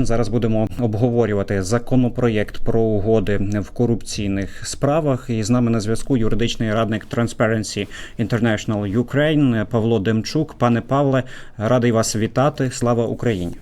Зараз будемо обговорювати законопроєкт про угоди в корупційних справах. І з нами на зв'язку юридичний радник Transparency International Ukraine Павло Демчук. Пане Павле, радий вас вітати. Слава Україні!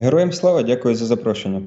Героям слава, дякую за запрошення.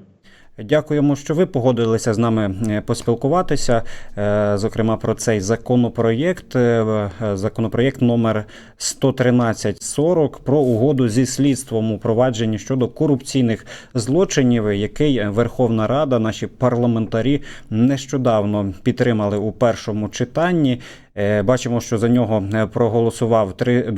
Дякуємо, що ви погодилися з нами е, поспілкуватися. е, Зокрема, про цей законопроєкт, е, законопроєкт номер 11340 про угоду зі слідством у провадженні щодо корупційних злочинів, який Верховна Рада, наші парламентарі нещодавно підтримали у першому читанні. Е, Бачимо, що за нього е, проголосував три-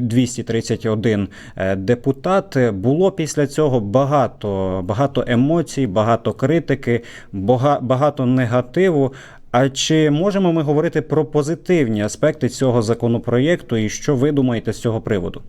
231 е, депутат. Було після цього багато, багато емоцій, багато критики, бага- багато негативу. А чи можемо ми говорити про позитивні аспекти цього законопроєкту, і що ви думаєте з цього приводу?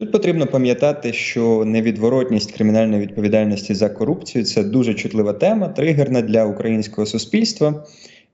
Тут потрібно пам'ятати, що невідворотність кримінальної відповідальності за корупцію це дуже чутлива тема, тригерна для українського суспільства.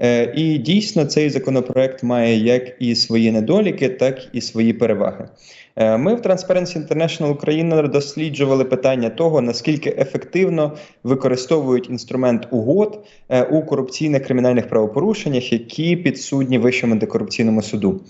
Е, І дійсно цей законопроект має як і свої недоліки, так і свої переваги. Е, Ми в Transparency International Україна досліджували питання того, наскільки ефективно використовують інструмент угод е, у корупційних кримінальних правопорушеннях, які підсудні Вищому антикорупційному суду.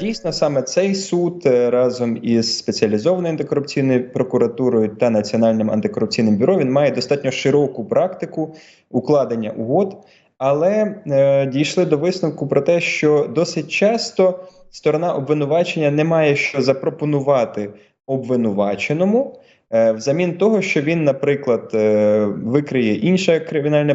Дійсно, саме цей суд разом із спеціалізованою антикорупційною прокуратурою та Національним антикорупційним бюро він має достатньо широку практику укладення угод, але е, дійшли до висновку про те, що досить часто сторона обвинувачення не має що запропонувати обвинуваченому. е, Взамін того, що він, наприклад, е, викриє інше кримінальне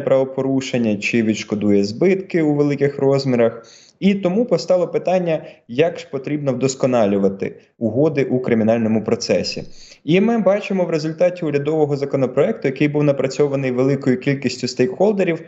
правопорушення чи відшкодує збитки у великих розмірах, і тому постало питання, як ж потрібно вдосконалювати угоди у кримінальному процесі. І ми бачимо в результаті урядового законопроекту, який був напрацьований великою кількістю стейкхолдерів,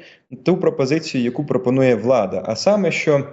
ту пропозицію, яку пропонує влада, а саме, що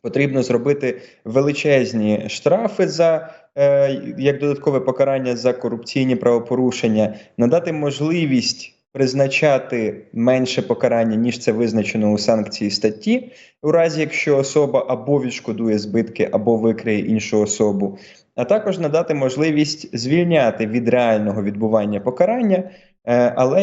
потрібно зробити величезні штрафи за е, як додаткове покарання за корупційні правопорушення, надати можливість. Призначати менше покарання, ніж це визначено у санкції статті, у разі якщо особа або відшкодує збитки, або викриє іншу особу, а також надати можливість звільняти від реального відбування покарання. Е, Але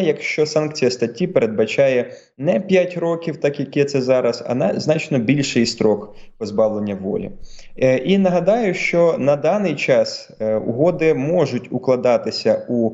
якщо санкція статті передбачає не 5 років, так як є це зараз, а на значно більший строк позбавлення волі. Е, І нагадаю, що на даний час е, угоди можуть укладатися у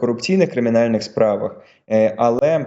корупційних кримінальних справах, але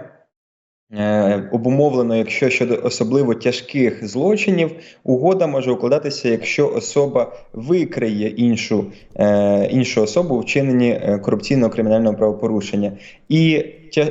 Обумовлено, якщо щодо особливо тяжких злочинів, угода може укладатися, якщо особа викриє іншу, е, іншу особу у вчиненні е, корупційного кримінального правопорушення. І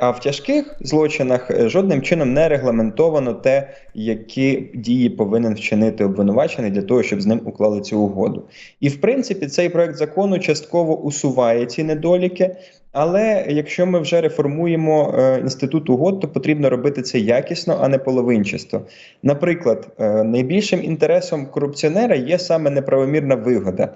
а в тяжких злочинах е, жодним чином не регламентовано те, які дії повинен вчинити обвинувачений для того, щоб з ним уклали цю угоду. І в принципі, цей проект закону частково усуває ці недоліки. Але якщо ми вже реформуємо е, інститут угод, то потрібно робити це якісно, а не половинчасто. Наприклад, е, найбільшим інтересом корупціонера є саме неправомірна вигода,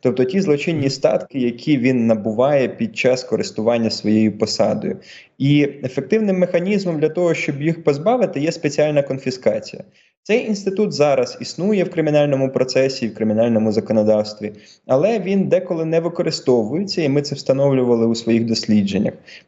тобто ті злочинні статки, які він набуває під час користування своєю посадою. І ефективним механізмом для того, щоб їх позбавити, є спеціальна конфіскація. Цей інститут зараз існує в кримінальному процесі, в кримінальному законодавстві, але він деколи не використовується, і ми це встановлювали у своїх дослідженнях.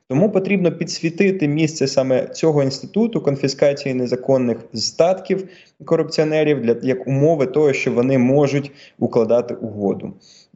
Тому потрібно підсвітити місце саме цього інституту конфіскації незаконних статків корупціонерів для як умови того, що вони можуть укладати угоду.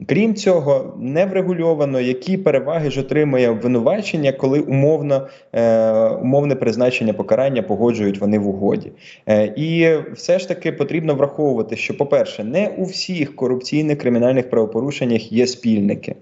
Крім цього, не врегульовано, які переваги ж отримує обвинувачення, коли умовно е, умовне призначення покарання погоджують вони в угоді. Е, і все ж таки потрібно враховувати, що, по-перше, не у всіх корупційних кримінальних правопорушеннях є спільники.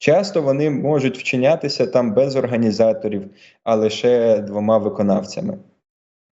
Часто вони можуть вчинятися там без організаторів, а лише двома виконавцями.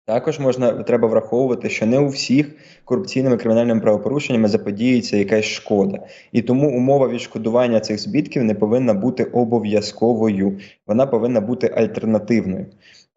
Також можна треба враховувати, що не у всіх корупційними кримінальними правопорушеннями заподіється якась шкода, і тому умова відшкодування цих збитків не повинна бути обов'язковою, вона повинна бути альтернативною.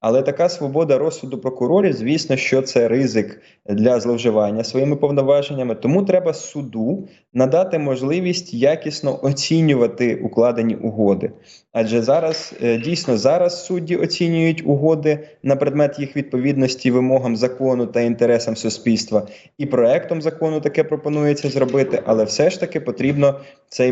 Але така свобода розсуду прокурорів, звісно, що це ризик для зловживання своїми повноваженнями. Тому треба суду надати можливість якісно оцінювати укладені угоди. Адже зараз е, дійсно зараз судді оцінюють угоди на предмет їх відповідності вимогам закону та інтересам суспільства, і проектом закону таке пропонується зробити, але все ж таки потрібно цей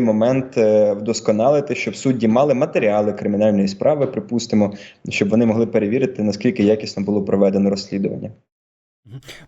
момент е, вдосконалити, щоб судді мали матеріали кримінальної справи, припустимо, щоб вони могли перевірити, наскільки якісно було проведено розслідування.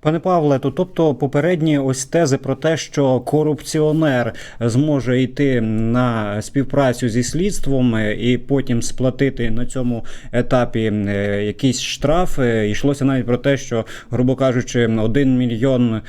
Пане Павле, то тобто попередні ось тези про те, що корупціонер зможе йти на співпрацю зі слідством е, і потім сплатити на цьому етапі е, якийсь штраф. е, Йшлося навіть про те, що, грубо кажучи, один мільйон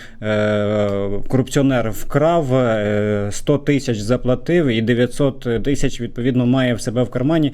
корупціонер вкрав, е, 100 тисяч заплатив і 900 тисяч відповідно має в себе в кармані.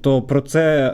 То про це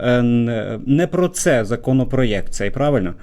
не про це законопроєкт, цей правильно?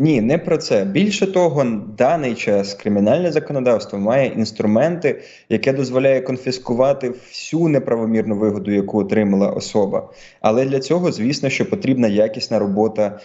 Ні, не про це. Більше того, даний час кримінальне законодавство має інструменти, яке дозволяє конфіскувати всю неправомірну вигоду, яку отримала особа. Але для цього, звісно, що потрібна якісна робота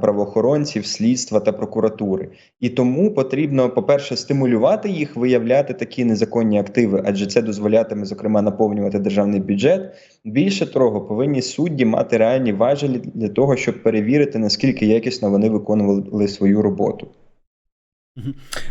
правоохоронців, слідства та прокуратури. І тому потрібно, по-перше, стимулювати їх, виявляти такі незаконні активи, адже це дозволятиме, зокрема, наповнювати державний бюджет. Більше того, повинні судді мати реальні важелі для того, щоб перевірити, наскільки якісно вони виконували свою роботу.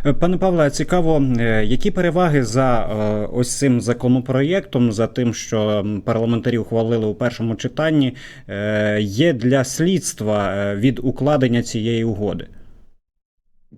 Е, Пане Павле, цікаво, е, які переваги за е, ось цим законопроєктом, за тим, що парламентарі ухвалили у першому читанні, є для слідства від укладення цієї угоди?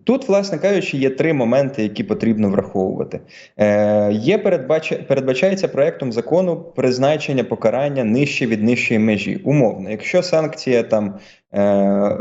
Тут, власне кажучи, є три моменти, які потрібно враховувати. Е, є передбач... передбачається проектом закону призначення покарання нижче від нижчої межі. Умовно, якщо санкція там е,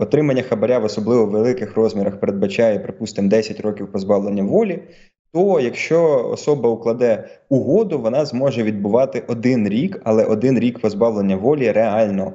отримання хабаря в особливо великих розмірах передбачає, припустимо, 10 років позбавлення волі. То якщо особа укладе угоду, вона зможе відбувати один рік, але один рік позбавлення волі реально.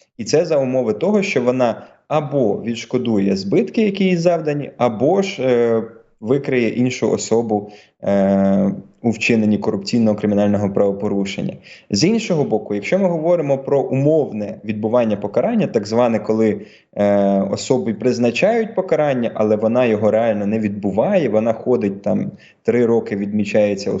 І це за умови того, що вона або відшкодує збитки, які їй завдані, або ж е, викриє іншу особу е, у вчиненні корупційного кримінального правопорушення. З іншого боку, якщо ми говоримо про умовне відбування покарання, так зване, коли е, особі призначають покарання, але вона його реально не відбуває, вона ходить там три роки, відмічається у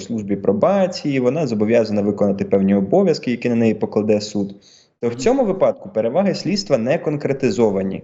службі пробації, вона зобов'язана виконати певні обов'язки, які на неї покладе суд то в цьому випадку переваги слідства не конкретизовані.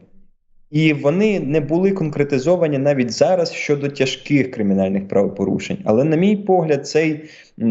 І вони не були конкретизовані навіть зараз щодо тяжких кримінальних правопорушень. Але, на мій погляд, цей,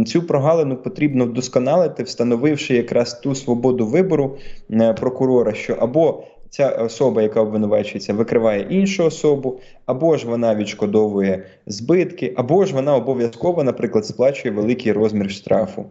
цю прогалину потрібно вдосконалити, встановивши якраз ту свободу вибору е, прокурора, що або ця особа, яка обвинувачується, викриває іншу особу, або ж вона відшкодовує збитки, або ж вона обов'язково, наприклад, сплачує великий розмір штрафу.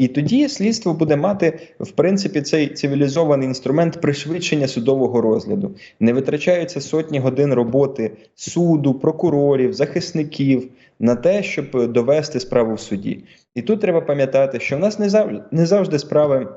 І тоді слідство буде мати в принципі цей цивілізований інструмент пришвидшення судового розгляду. Не витрачаються сотні годин роботи суду, прокурорів, захисників на те, щоб довести справу в суді. І тут треба пам'ятати, що в нас не завжди, не завжди справи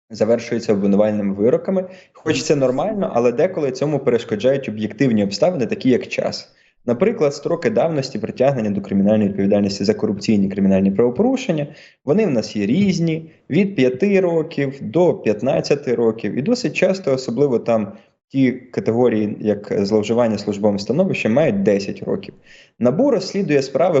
завершуються обвинувальними вироками, хоч це нормально, але деколи цьому перешкоджають об'єктивні обставини, такі як час. Наприклад, строки давності притягнення до кримінальної відповідальності за корупційні кримінальні правопорушення, вони в нас є різні від 5 років до 15 років, і досить часто, особливо там ті категорії, як зловживання службовим становищем, мають 10 років. Набу розслідує справи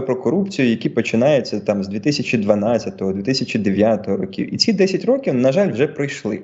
про корупцію, які починаються там з 2012-2009 років, і ці 10 років, на жаль, вже пройшли.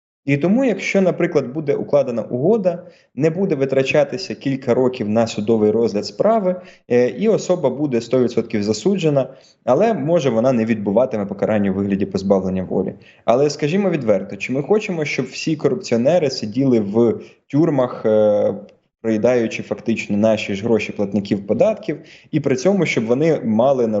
І тому, якщо, наприклад, буде укладена угода, не буде витрачатися кілька років на судовий розгляд справи, е, і особа буде 100% засуджена, але може вона не відбуватиме покарання у вигляді позбавлення волі. Але скажімо відверто, чи ми хочемо, щоб всі корупціонери сиділи в тюрмах? е, Проїдаючи фактично наші ж гроші платників податків, і при цьому, щоб вони мали на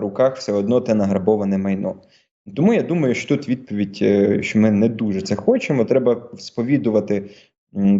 руках все одно те награбоване майно. Тому я думаю, що тут відповідь, е, що ми не дуже це хочемо. Треба сповідувати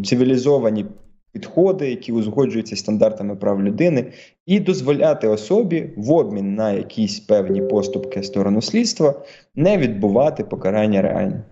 цивілізовані підходи, які узгоджуються стандартами прав людини, і дозволяти особі в обмін на якісь певні поступки сторону слідства не відбувати покарання реально.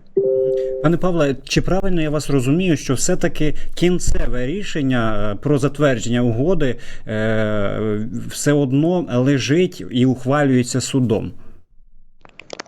Пане Павле, чи правильно я вас розумію, що все-таки кінцеве рішення е, про затвердження угоди е, все одно лежить і ухвалюється судом?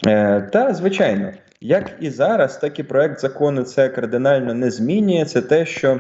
Е, та, звичайно, як і зараз, так і проект закону це кардинально не змінює. Це те, що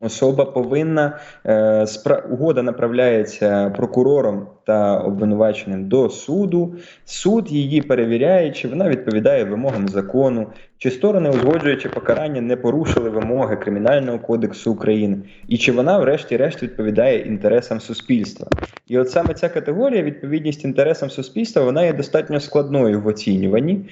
особа повинна е, угода направляється прокурором та обвинуваченим до суду. Суд її перевіряє, чи вона відповідає вимогам закону, чи сторони, узгоджуючи покарання, не порушили вимоги Кримінального кодексу України, і чи вона, врешті-решт, відповідає інтересам суспільства. І от саме ця категорія, відповідність інтересам суспільства, вона є достатньо складною в оцінюванні,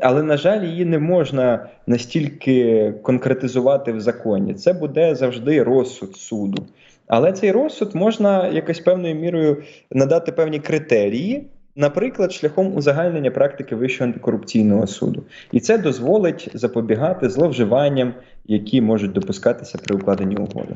але, на жаль, її не можна настільки конкретизувати в законі. Це буде завжди розсуд суду. Але цей розсуд можна якось певною мірою надати певні критерії, наприклад, шляхом узагальнення практики Вищого антикорупційного суду. І це дозволить запобігати зловживанням, які можуть допускатися при укладенні угоди.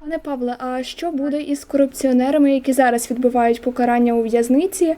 Пане Павле, а що буде із корупціонерами, які зараз відбувають покарання у в'язниці?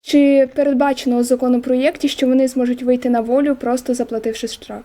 Чи передбачено у законопроєкті, що вони зможуть вийти на волю, просто заплативши штраф?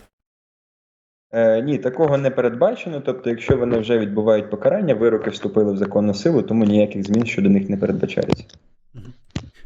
Е, ні, такого не передбачено. Тобто, якщо вони вже відбувають покарання, вироки вступили в законну силу, тому ніяких змін щодо них не передбачається.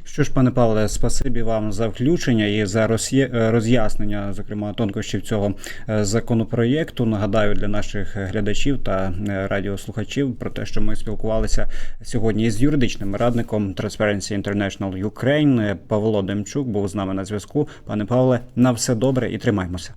Що ж, пане Павле, спасибі вам за включення і за е, роз'яснення, зокрема тонкощів цього е, законопроєкту. Нагадаю для наших глядачів та е, радіослухачів про те, що ми спілкувалися сьогодні із юридичним радником Transparency International Ukraine Павло Демчук був з нами на зв'язку. Пане Павле, на все добре і тримаймося.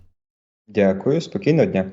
Дякую, спокійного дня.